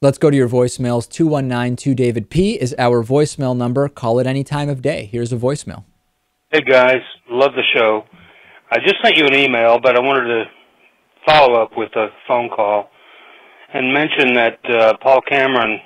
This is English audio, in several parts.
Let's go to your voicemails. 2192-DAVID-P is our voicemail number. Call it any time of day. Here's a voicemail. Hey guys, love the show. I just sent you an email, but I wanted to follow up with a phone call and mention that uh, Paul Cameron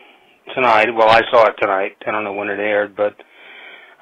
tonight. Well, I saw it tonight. I don't know when it aired, but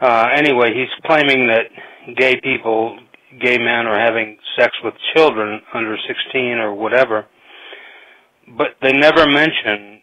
uh, anyway, he's claiming that gay people, gay men, are having sex with children under 16 or whatever. But they never mention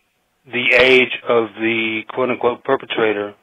the age of the quote unquote perpetrator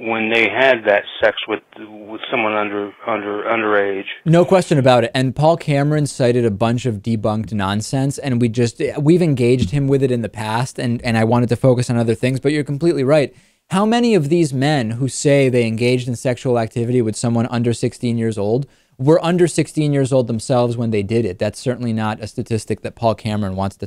when they had that sex with with someone under under underage. No question about it. And Paul Cameron cited a bunch of debunked nonsense, and we just we've engaged him with it in the past, and and I wanted to focus on other things. But you're completely right. How many of these men who say they engaged in sexual activity with someone under 16 years old were under 16 years old themselves when they did it? That's certainly not a statistic that Paul Cameron wants to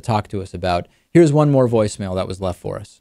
talk to us about. Here's one more voicemail that was left for us.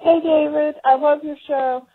Hey, David. I love your show.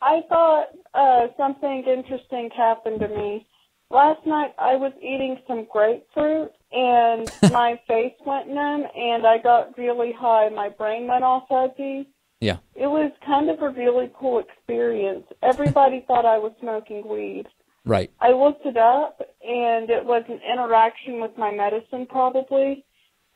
I thought uh, something interesting happened to me. Last night I was eating some grapefruit and my face went numb and I got really high. My brain went all fuzzy. Yeah. It was kind of a really cool experience. Everybody thought I was smoking weed. Right. I looked it up and it was an interaction with my medicine probably.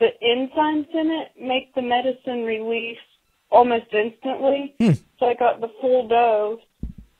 The enzymes in it make the medicine release almost instantly. Hmm. So I got the full dose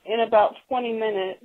in about 20 minutes.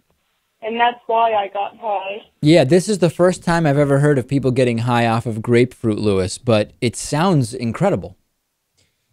And that's why I got high. Yeah, this is the first time I've ever heard of people getting high off of grapefruit, Lewis, but it sounds incredible.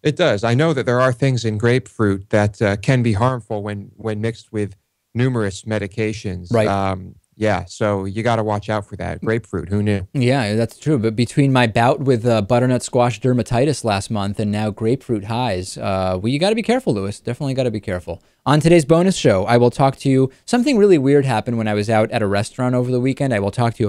It does. I know that there are things in grapefruit that uh, can be harmful when, when mixed with numerous medications. Right. Um, yeah, so you got to watch out for that. Grapefruit, who knew? Yeah, that's true. But between my bout with uh, butternut squash dermatitis last month and now grapefruit highs, uh, well, you got to be careful, Lewis. Definitely got to be careful. On today's bonus show, I will talk to you. Something really weird happened when I was out at a restaurant over the weekend. I will talk to you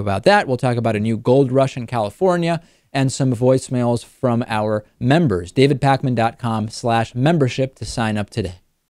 about that. We'll talk about a new gold rush in California and some voicemails from our members. DavidPakman.com slash membership to sign up today.